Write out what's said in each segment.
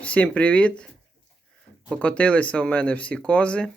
Всім привіт! Покотилися у мене всі кози.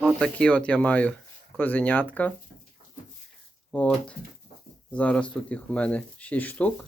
Отакі от я маю козенятка. От. Зараз тут їх у мене 6 штук.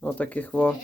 Отаких во.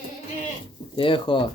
Тихо.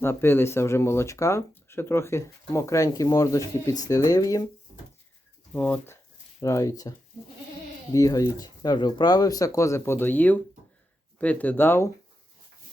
Напилися вже молочка. Ще трохи мокренькі мордочки підстелив їм. От. Граються. Бігають. Я вже вправився, кози подоїв. Пити дав.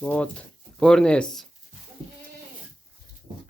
От. Повернись.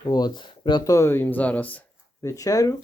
От. Приготую їм зараз вечерю.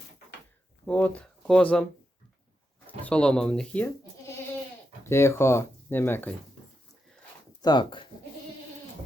От, козам. Солома в них є. Тихо, не мекай. Так.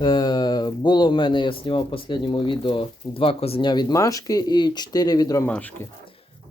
Е, було в мене, я знімав в останньому відео два козеня від Машки і чотири від Ромашки.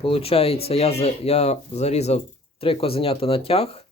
Получається, я, я зарізав три козенята на тяг,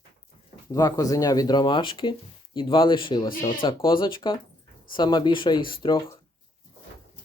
два козеня від Ромашки і два лишилося. Оця козочка, сама більша із трьох.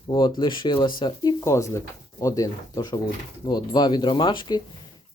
От, лишилася. І козлик один, то що буде. От, два від ромашки.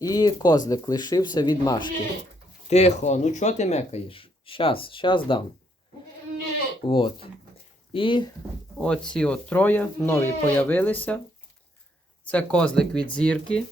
І козлик лишився від машки. Тихо, ну чого ти мекаєш? Щас, щас дам. От. І оці от троє нові появилися. Це козлик від зірки.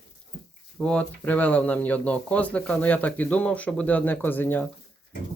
От, привела вона мені одного козлика. Ну я так і думав, що буде одне козеня.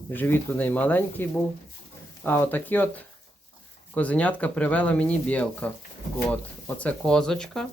Живіт у неї маленький був. А отакі от козенятка привела мені білка. От. Оце козочка,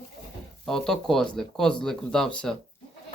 а ото козлик. Козлик вдався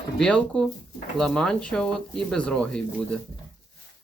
в білку, ламанча от, і безрогий буде.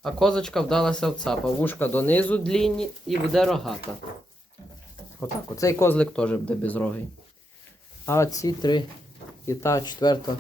А козочка вдалася в цапа. Вушка донизу длінні і буде рогата. Отак. Оцей козлик теж буде безрогий. А ці три і та четверта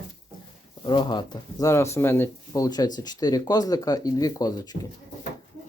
рогата. Зараз у мене виходить 4 козлика і 2 козочки.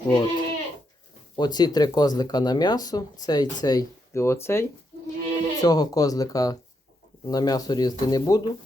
От. Оці три козлика на м'ясо, цей, цей і оцей. Цього козлика на м'ясо різати не буду.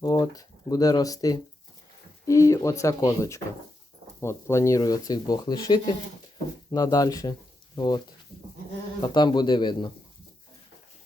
От, буде рости. І оця козочка. От, планую оцих двох лишити надальше. От. А там буде видно.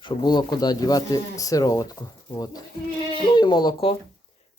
Щоб було куди дівати сироватку. От. Ну і молоко.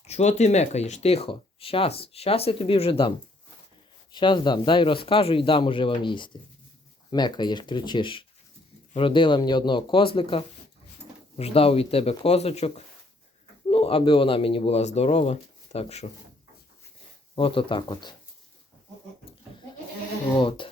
Чого ти мекаєш? Тихо. Щас, щас я тобі вже дам. Щас дам. Дай розкажу і дам уже вам їсти. Мекаєш, кричиш. Родила мені одного козлика. Ждав від тебе козочок. Ну, аби вона мені була здорова. Так що. От отак от. От.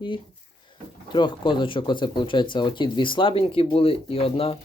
І трьох козочок, оце виходить, оті дві слабенькі були і одна.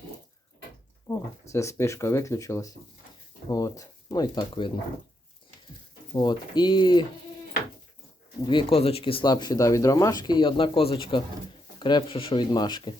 О, це спишка виключилась. От. Ну і так видно. От. І дві козочки слабші да, від ромашки і одна козочка крепша, що від машки.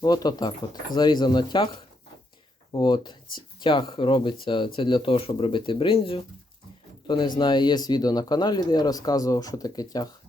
От отак от. Зарізано тяг. От. Тяг робиться це для того, щоб робити бринзю. Хто не знає, є відео на каналі, де я розказував, що таке тяг.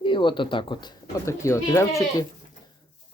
І от отак от. Отакі от ревчики.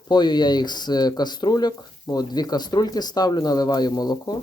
Пою я їх з е, каструльок. От дві каструльки ставлю, наливаю молоко.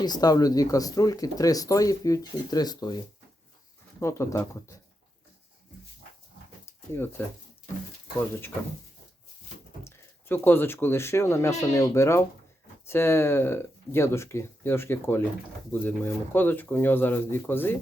І ставлю дві каструльки. Три стої п'ють і три стої. От отак от. І оце козочка. Цю козочку лишив, на м'ясо не обирав. Це дідушки, дідушки Колі буде моєму козочку. У нього зараз дві кози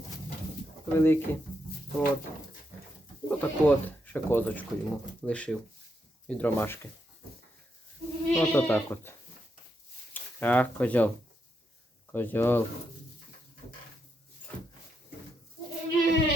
великі. От. І отаку от ще козочку йому лишив від ромашки. От отак от. Ах, козьол. Козьол.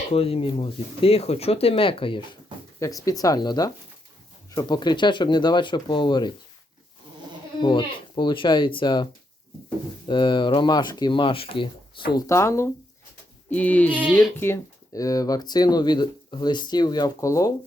Козі мій мозі. Тихо, чого ти мекаєш? Як спеціально, да? Щоб покричати, щоб не давати, щоб поговорити. От, получається е, ромашки, машки султану і зірки. Е, вакцину від глистів я вколов.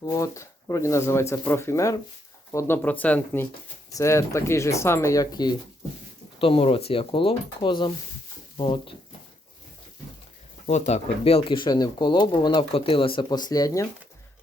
От, вроді називається профімер однопроцентний. Це такий же самий, як і в тому році я колов козам. От. Отак от. Білки ще не вколов, бо вона вкотилася последня.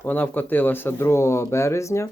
Вона вкотилася 2 березня.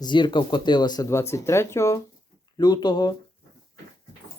Зірка вкотилася 23 лютого.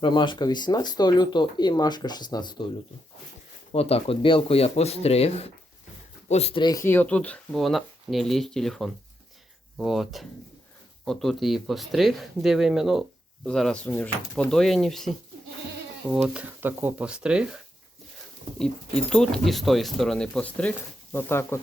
Ромашка 18 лютого і Машка 16 лютого. Отак от білку я постриг. Постриг її отут, бо вона. Не лізь телефон. От. Отут її постриг, дивимо. Ну, зараз вони вже подояні всі. От, тако постриг. І, і тут, і з тої сторони постриг. Отак от.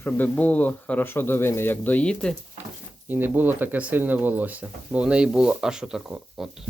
щоб було хорошо до вини, як доїти, і не було таке сильне волосся. Бо в неї було аж отако. От.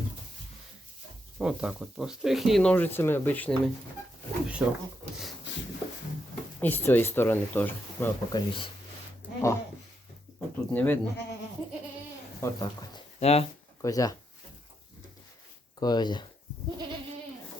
Отак от. Постриг її ножицями обичними. І все. І з цієї сторони теж. Ну, покажись. О. Ну, тут не видно. Отак от. Да? Козя. Козя.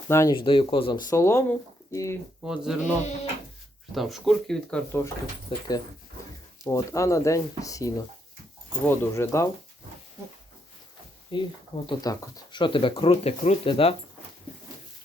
На ніч даю козам солому і от зерно. Там шкурки від картошки таке. От, а на день сіно. Воду вже дав. І от отак от. Що тебе круте, круте, да?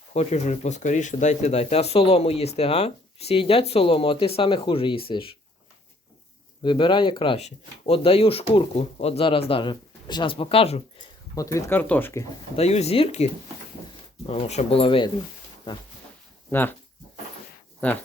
Хочеш вже поскоріше, дайте, дайте. А солому їсти, га? Всі їдять солому, а ти саме хуже їсиш. Вибирає краще. От даю шкурку, от зараз даже. Зараз покажу. От від картошки. Даю зірки. А, Ну, щоб було видно. На. На. На.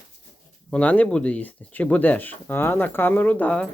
Вона не буде їсти. Чи будеш? А, на камеру, так. Да.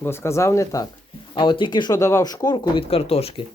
Бо сказав не так. А от тільки що давав шкурку від картошки,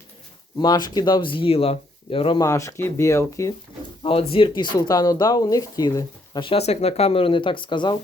машки дав з'їла, ромашки, білки. А от зірки султану дав, не хотіли. А зараз, як на камеру не так сказав,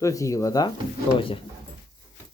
то з'їла? Да? Козя.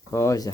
Козя.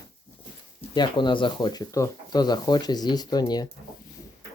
Як вона захоче, то, то захоче, з'їсть, то ні.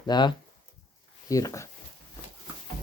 Да? Зірка.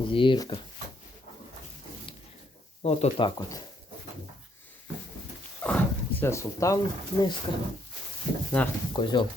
Зірка. От отак от. Це султан миска. На, козьол.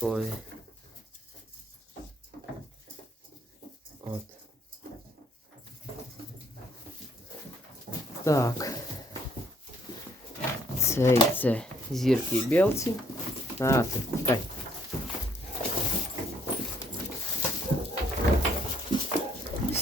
Козі. От. Так. Це і це зірки і білці. А, це, чекай.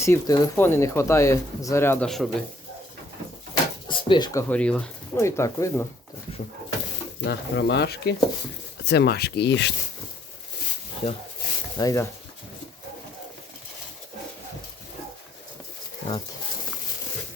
Сів телефон і не вистачає заряду, щоб спишка горіла. Ну і так видно. Так що на ромашки. Це машки, їжте. Все, айда. От.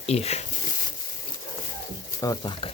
Іж. Отак.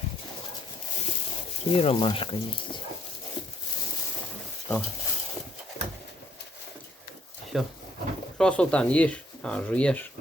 І ромашка їсть. О. Все. Що, султан, їж? А, жуєш.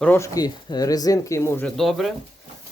Рожки, резинки йому вже добре.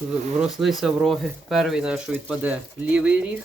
Врослися в роги. Перший наш відпаде лівий ріг.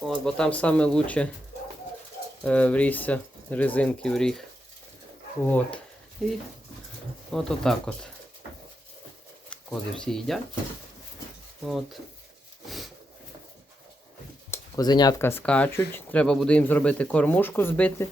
От, бо там саме лучше е, врісся резинки в ріг. От. І от отак от. Кози всі їдять. От. Козенятка скачуть. Треба буде їм зробити кормушку збити.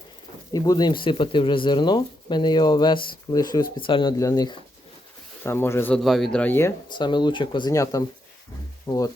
І буду їм сипати вже зерно. У мене є овес, лишив спеціально для них. Там може зо два відра є. Саме лучше козенятам от,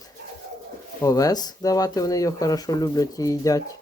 овес давати, вони його хорошо люблять і їдять.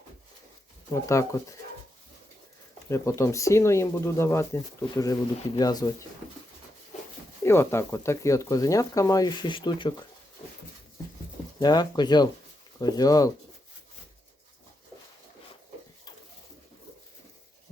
Отак от. Вже потім сіно їм буду давати. Тут вже буду підв'язувати. І отак от. Такі от козенятка маю 6 штучок. Да, козьол. Козьол.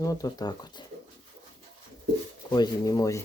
От отак от. Козі мімозі.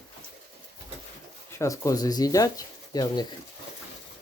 Зараз кози з'їдять. Я в них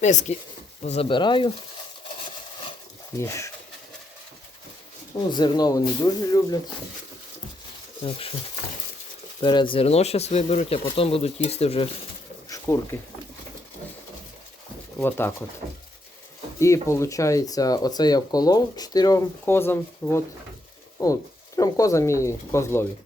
миски позабираю. Їж. Ну, зерно вони дуже люблять. Так що перед зерно зараз виберуть, а потім будуть їсти вже шкурки. Отак от. І виходить, оце я вколов чотирьом козам. От. Ну, трьом козам і козлові.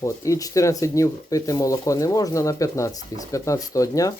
От. І 14 днів пити молоко не можна на 15. З 15 дня.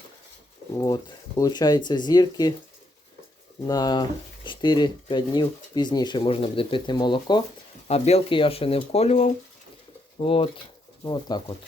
От. Получається зірки на 4-5 днів пізніше можна буде пити молоко. А білки я ще не вколював. От. От так от.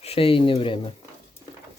Ще й не время.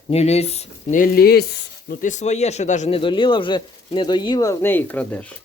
Не лізь, не лізь. Ну ти своє ще навіть не доліла вже, не доїла, в неї крадеш.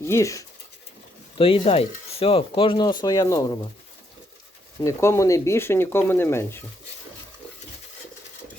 Їж. То їдай. Все, в кожного своя норма. Нікому не більше, нікому не менше.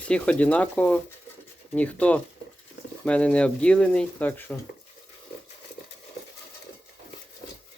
Всіх однаково. Ніхто в мене не обділений, так що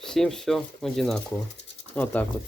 всім все однаково. Отак от.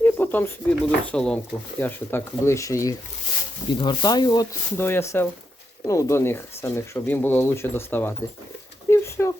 І потім собі будуть соломку. Я ще так ближче їх підгортаю от до ясел. Ну, до них самих, щоб їм було краще доставати. І все.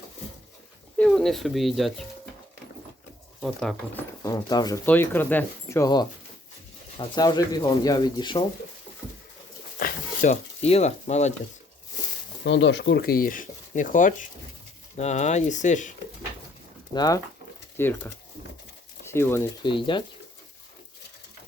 І вони собі їдять. Отак от. О, та вже той краде. Чого? А це вже бігом, я відійшов. Все, їла, молодець. Ну до, шкурки їж. Не хочеш? Ага, їсиш. Да? Тірка. Всі вони все їдять.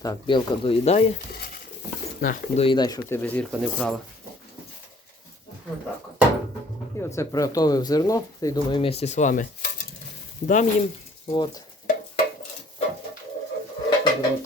Так, білка доїдає. На, доїдай, щоб тебе зірка не вкрала. Отак от. І оце приготовив зерно. Та думаю, вместе з вами дам їм. От. Щоб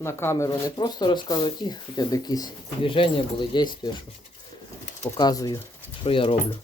На камеру не просто розказувати, і хоча б якісь движення були, дії, що показую, що я роблю.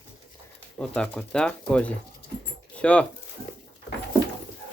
Отак от, так, козі. Все.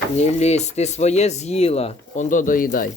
Не лізь, ти своє з'їла. Ондо доїдай.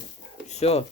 Все.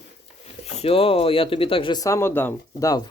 Все, я тобі так же само дам. Дав.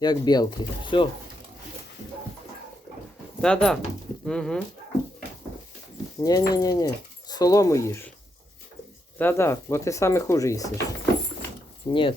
Як білки. Все. Да-да. Угу. Не-не-не-не. Солому їж. Да-да, бо ти саме хуже їсиш. Нет.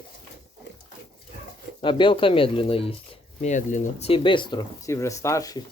А білка медленно їсть. Медленно. Ці бистро, ці вже старші.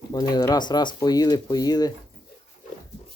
Вони раз-раз поїли, поїли.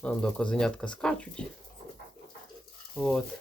Вон до козенятка скачуть. Вот.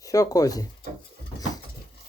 Все, козі.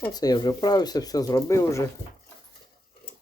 Оце я вже вправився, все зробив вже.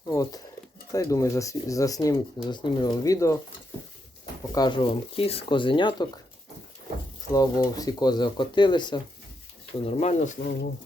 От. Та й думаю, заснім, заснімлю вам відео. Покажу вам кіз, козеняток. Слава Богу, всі кози окотилися. Все нормально, слава Богу.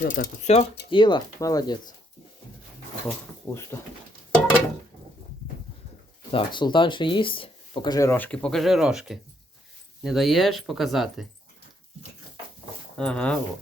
І отак. Все, діла, молодець. О, пусто. Так, султан ще їсть. Покажи рожки, покажи рожки. Не даєш показати? Ага, о.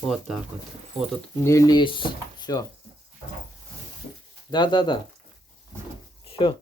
Вот так вот. Вот тут не лезь. Все. Да-да-да. Все.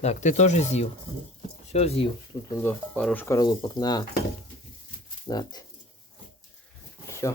Так, ти теж з'їв. Все з'їв. Тут воно пару шкарлупок. На. На. Все.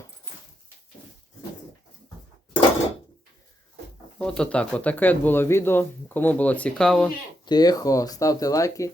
От отак. Отаке от було відео. Кому було цікаво, тихо, ставте лайки.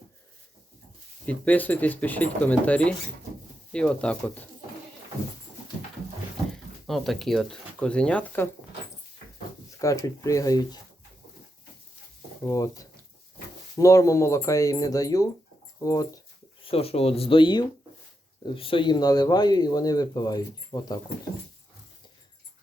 Підписуйтесь, пишіть коментарі. І отак от. Отакі от козенятка. Скачуть, пригають. От. Норму молока я їм не даю. От. Все, що от здоїв, все їм наливаю і вони випивають. Отак от.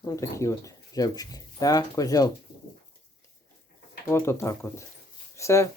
Ось такі от жевчики. Так, козел. От отак от. Все.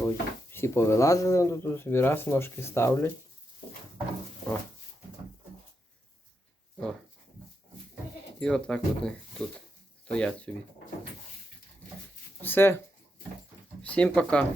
Ой, Всі повилазили, тут собі раз ножки ставлять. О. О. І отак от вони тут стоять собі. Все. Всім пока.